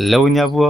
അല്ല കുഞ്ഞാപ്പോ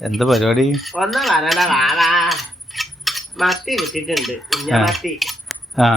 എന്താ പരിപാടി? ഒന്ന് പറയണ മത്തി ഉള്ളല്ലോ ഇതിൽ ആ. മത്തി. ഉള്ളല്ലോ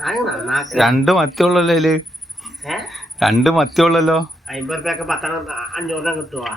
അഞ്ഞൂറ് നന്നാക്ക. രണ്ട് മത്തിയുള്ളല്ലോ അതിൽ ഏ? രണ്ട് മത്തിയുള്ളല്ലോ അമ്പത് റുപ്യൊക്കെ പത്തെണ്ണം അഞ്ഞൂറിനെ കിട്ടുവാ?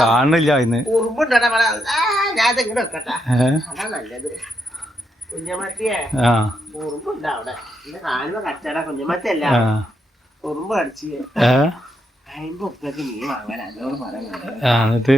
കാണുന്നില്ല ഇന്ന്. കുഞ്ഞമത്തിയെ ആ ഉറുമ്പുണ്ട് അവിടെ. എന്റെ കാലുമ കച്ചട കുഞ്ഞമത്തി അല്ല ഉറുമ്പ് കടിച്ച്. റുപ്യക്ക് നീ വാങ്ങാൻ എന്നോട് പറയുന്നത് ആ എന്നിട്ട്?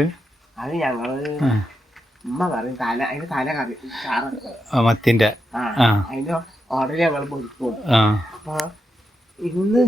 അത് ഞങ്ങൾ ഉമ്മ പറയും തല അതിന് തല കറി ആ മത്തിന്റെ ആ ആ. അതിന് ഓർഡർ ഞങ്ങൾ പൊരിക്കും ആ. അപ്പൊ ഇന്ന്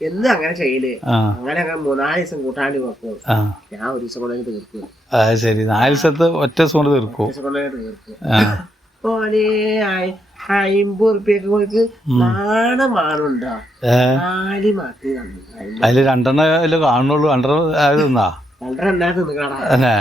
എന്ന് അങ്ങനെ ചെയ്യൽ. ആ. അങ്ങനെ അങ്ങനെ മൂന്നാൽ ദിവസം കൂട്ടാണ്ട് വെക്കും. ആ. ഞാൻ ഒരു ദിവസം കൊണ്ട് തീർക്കും. അത് ശരി. നാല് ദിവസത്ത് ഒറ്റ ദിവസം കൊണ്ട് തീർക്കും? ദിവസം കൊണ്ട് തീർക്കും. ആ. ഓനെ അമ്പത് റുപ്യക്ക് നാണമാണുണ്ടോ ഏ? നാല് മാറ്റി തന്നു. അതിൽ രണ്ടെണ്ണ കാണുള്ളൂ? രണ്ടെണ്ണം അത് തിന്നാ? രണ്ടര എന്നാ അല്ലേ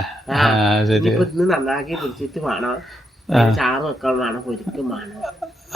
ശരി. ഇനിയിപ്പോ ഇന്ന് നന്നാക്കി പിടിച്ചിട്ട് വേണം. അതിന് ചാറ് വെക്കാൻ വേണം പൊരിക്കും വേണം.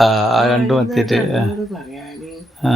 ആ ആ രണ്ട് മത്തിയിട്ട് എന്നോട് പറയാന്? ആ.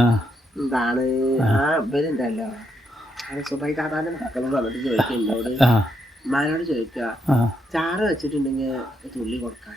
എന്താണ്? ആ. ഇവരുണ്ടല്ലോ. സുബൈ താത്താന്റെ മക്കളും വന്നിട്ട് ചോദിക്കും എന്നോട്. ഉമ്മാനോട് ചോദിക്കുക ആ. ചാറ് വെച്ചിട്ടുണ്ടെങ്കിൽ തുള്ളി കൊടുക്കാൻ.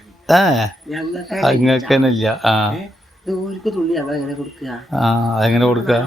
ഞങ്ങൾക്ക് തുള്ളി ഞങ്ങൾ എങ്ങനെ കൊടുക്കുക? കൊടുക്കുക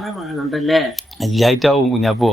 കുഞ്ഞാപ്പോ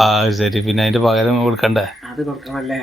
ആ ശരി. പിന്നെ അതിന്റെ പകരം കൊടുക്കണ്ടേ? അത് കൊടുക്കണല്ലേ?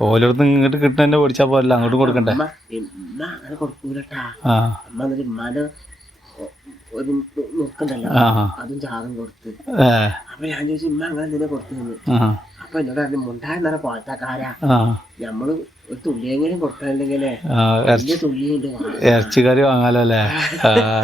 ഓരോരുത്തർ ഇങ്ങോട്ട് കിട്ടുന്ന പൊടിച്ചാ പോരല്ല. അങ്ങോട്ട് കൊടുക്കണ്ടേ? കൊടുക്കൂലട്ടാ ആ അമ്മ എന്നിട്ട് ഉമ്മാന്റെ ഒ- ഒരു നോക്കണ്ടല്ലോ അതും ചാറും കൊടുത്ത്. അപ്പൊ ഞാൻ ചോദിച്ചു ഇമ്മ അങ്ങനെ എന്തിനാ കൊടുത്തു അപ്പൊ എന്നോട് പറഞ്ഞു മുണ്ടായെന്നാണ് പോഴത്തക്കാരാ ആ. നമ്മൾ ഒരു തുള്ളിയെങ്കിലും വലിയ തുള്ളിയുണ്ട്. ഇറച്ചിക്കറി വാങ്ങാലോ അല്ലേ?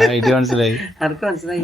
ഐഡിയ മനസ്സിലായി. അനക്ക് മനസ്സിലായി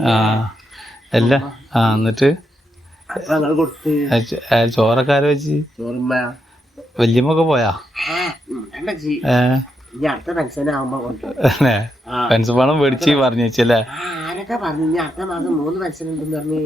അല്ല ആ എന്നിട്ട്? ചോറക്കാരെ വെച്ച്? ചോറുമ്മ. വല്യമ്മൊക്കെ പോയാ? ഏ. ഇനി അടുത്ത അല്ലേ? ആ. പെൻഷൻ പണം മേടിച്ച് പറഞ്ഞു വെച്ചല്ലേ ആരൊക്കെ പറഞ്ഞു? ഇനി അടുത്ത മാസം മൂന്ന് പെൻഷൻ ഉണ്ടെന്ന് പറഞ്ഞു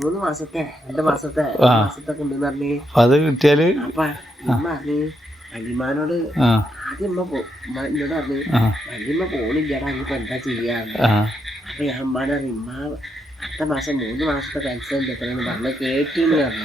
മൂന്ന് മാസത്തെ രണ്ട് മാസത്തെ. മാസത്തെ ഉണ്ടെന്ന് പറഞ്ഞു. അത് കിട്ടിയാൽ? അപ്പൊ ഉമ്മ പറഞ്ഞു വല്യമാനോട് ആദ്യം എന്നോട് പറഞ്ഞു വല്യമ്മ പോണില്ലടാ ഇനിയിപ്പോ എന്താ ചെയ്യാന്ന് അപ്പൊ ഞാൻ പറഞ്ഞു ഉമ്മ അടുത്ത മാസം മൂന്ന് മാസത്തെ പെൻഷൻ എത്രയെന്ന് പറഞ്ഞു കേട്ടിന്ന് പറഞ്ഞു.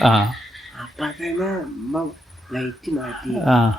അപ്പൊ തന്നെ ഉമ്മ ലൈറ്റ് മാറ്റി.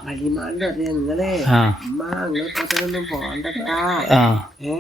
വല്യമാന്റെ അറിയാം നിങ്ങളെ അമ്മ അങ്ങനെ ഒന്നും പോണ്ടട്ടാ ആ. ഏ?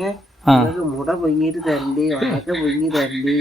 നിങ്ങൾക്ക് മുട പൊങ്ങിയിട്ട് തരണ്ടി? വാഴക്ക പൊങ്ങി തരണ്ടി?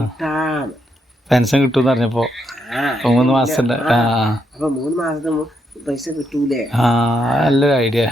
ഇട്ടാന്ന് പെൻഷൻ കിട്ടും പറഞ്ഞപ്പോ മൂന്ന് മാസത്തിന്റെ. അപ്പൊ മൂന്ന് മാസത്തെ പൈസ കിട്ടൂലേ? നല്ലൊരു ഐഡിയ.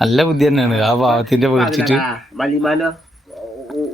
നല്ല ബുദ്ധി തന്നെയാണ്. ആ ഭാവത്തിന്റെ പേടിച്ചിട്ട് വല്യമാനോ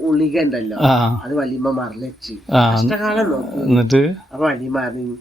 ഉള്ളിക്കണ്ടല്ലോ അത് വലിയമ്മ മറന്നുവെച്ച് ആ. കഷ്ടകാലം നോക്കി. എന്നിട്ട്? അപ്പൊ വല്യമ്മ പറഞ്ഞു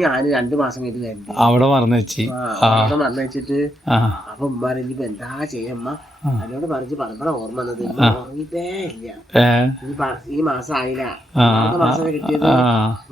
ഞാൻ രണ്ടു മാസം കഴിഞ്ഞ് തരണ്ടി അവിടെ മറന്നു വെച്ച്. അവിടെ മറന്നു വെച്ചിട്ട് അപ്പൊ ഉമ്മ പറഞ്ഞു എന്താ ചെയ്യമ്മ അതിനോട് പറഞ്ഞു പറഞ്ഞ ഓർമ്മ വന്നത്. ഇല്ല. ഈ മാസം ആയില്ല. മാസം കിട്ടിയത്.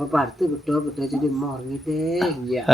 അപ്പൊ ഇപ്പൊ കിട്ടോ കിട്ടോ വെച്ചിട്ട് ഉമ്മ ഉറങ്ങിട്ടേ ഇല്ല.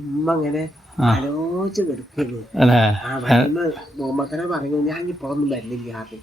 ഉമ്മ അങ്ങനെ ആലോചിച്ച് കിടക്കുന്നു പറഞ്ഞു ഞാൻ ഇപ്പൊന്നും വരുന്നില്ല ആർക്കും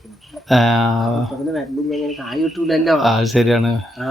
ഇപ്പൊ വരുന്നില്ല ഇങ്ങനെ കായ് കിട്ടൂലല്ലോ. ശരിയാണ്. ആ,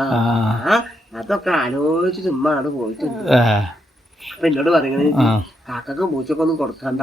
അതൊക്കെ ആലോചിച്ച് ഉമ്മ അവിടെ പോയിട്ടുണ്ട് അപ്പൊ എന്നോട് പറയുന്നത് ആ. കാക്കക്കും പൂച്ചക്കും ഒന്നും കൊടുക്കണ്ട.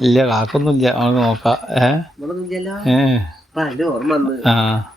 ഇല്ല കാക്കൊന്നുമില്ല നമുക്ക് നോക്കാം. ഏ? നമ്മളൊന്നും ഇല്ലല്ലോ ഏ. അപ്പൊ അതിന്റെ ഓർമ്മ വന്ന്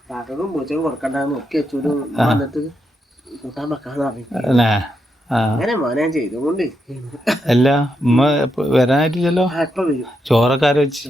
കാക്കക്കും പൂച്ചക്കും കൊടുക്കണ്ടെന്ന് നോക്കി വെച്ചോട് വന്നിട്ട് കൂട്ടാൻ വെക്കാന്ന് പറഞ്ഞു. അല്ലേ ആ ഉമ്മ ഇപ്പൊ വരാനായിട്ടില്ലല്ലോ? ആ ഇപ്പൊ വരും. ചോറൊക്കെ വെച്ച്?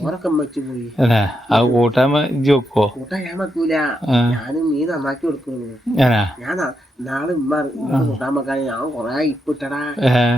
അല്ലേ? അത് കൂട്ടാൻ ഇജ്ജ് വെക്കുവോ? കൂട്ടാൻ ഞാൻ വെക്കൂല. ആ. ഞാനും മീൻ നന്നാക്കി കൊടുക്കുന്നു ഞാൻ നാളെ ഉമ്മ കൂട്ടാൻ വെക്കാൻ ഞാൻ കൊറേ ഇപ്പിട്ടടാ.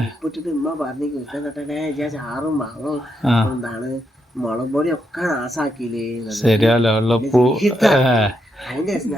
ഇപ്പിട്ടിട്ട് ഉമ്മ പറഞ്ഞു കിട്ടാൻ കെട്ടണേ ഞാൻ ചാറും ആ. എന്താണ് മുളപ്പൊടി ഒക്കെ നാസാക്കിയില്ലേ. ശരിയല്ലോ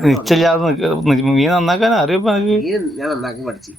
നിശ്ചയില്ലാതെ മീൻ നന്നാക്കാൻ അറിയപ്പോ ഞാൻ നന്നാക്കി പഠിച്ചു.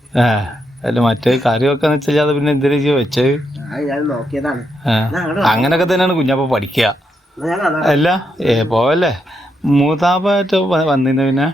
അല്ല മറ്റേ കറി ഒക്കെ വെച്ചാൽ പിന്നെ എന്തിനാ ചെയ്യ വെച്ചത് അത് ഞാൻ ഏ ഞാൻ അങ്ങോട്ട് അങ്ങനൊക്കെ തന്നെയാണ് കുഞ്ഞപ്പ പഠിക്കുക. ഞാൻ അല്ല ഏ പോവല്ലേ? മൂത്താപ്പ വന്നിരുന്ന പിന്നെ?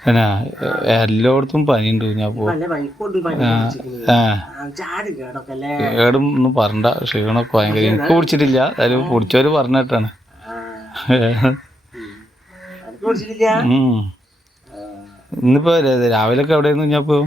പിന്നെ എല്ലായിടത്തും പനിയുണ്ട് അല്ലേ ഏടും ഒന്നും പറഞ്ഞ ക്ഷീണമൊക്കെ ഭയങ്കര. എനിക്ക് പിടിച്ചിട്ടില്ല. അതിൽ പിടിച്ചവര് പറഞ്ഞിട്ടാണ്. ഉം. ഇന്നിപ്പോ രാവിലെ ഒക്കെ എവിടെയായിരുന്നു ഞാനിപ്പോ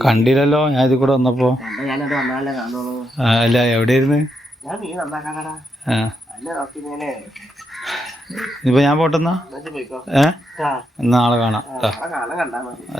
കണ്ടില്ലല്ലോ ഞാൻ ഇതിൽ കൂടെ വന്നപ്പോ അല്ല എവിടെയായിരുന്നു ഇങ്ങനെ ഞാൻ പോട്ടെന്നാ ഏ നാളെ കാണാം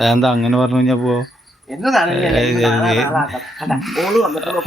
എന്താ അങ്ങനെ പറഞ്ഞു ഞാൻ പോ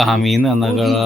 ആ മീൻ നന്നാക്കളാ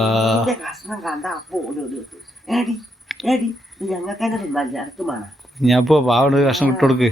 ഇതിന്റെ കഷ്ണം കണ്ട അപ്പൊ ഓടി ഓടി വെച്ചു ഏടി ഏടി ഇത് ഞങ്ങൾക്ക് തന്നെ തിന്നാല്ലേ അടുത്ത് വേണം ഞാൻ ഇപ്പോ പാവണ്ട് കഷ്ണം ഇട്ട് കൊടുക്ക്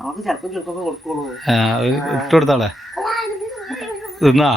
അവർക്ക് കൊടുക്കുള്ളൂ ഇട്ട് കൊടുത്താളെ തിന്നാ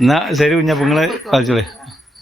എന്നാ ശരി കുഞ്ഞപ്പ നിങ്ങൾ കളിച്ചോളേ.